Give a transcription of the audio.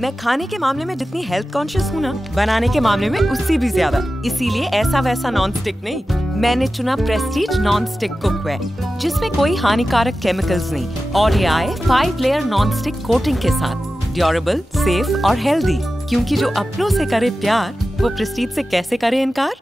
मैं खाने के मामले में जितनी हेल्थ कॉन्शियस हूँ ना, बनाने के मामले में उससे भी ज़्यादा। इसीलिए ऐसा वैसा नॉन स्टिक नहीं। मैंने चुना प्रेस्टीज नॉन स्टिक कुकवेयर जिसमें कोई हानिकारक केमिकल्स नहीं, और ये आए five layer non stick coating के साथ। ड्यूरेबल सेफ़ और हेल्दी क्योंकि जो अपनों से करे प्यार, वो प्रेस्टीज से कैसे करे इनकार?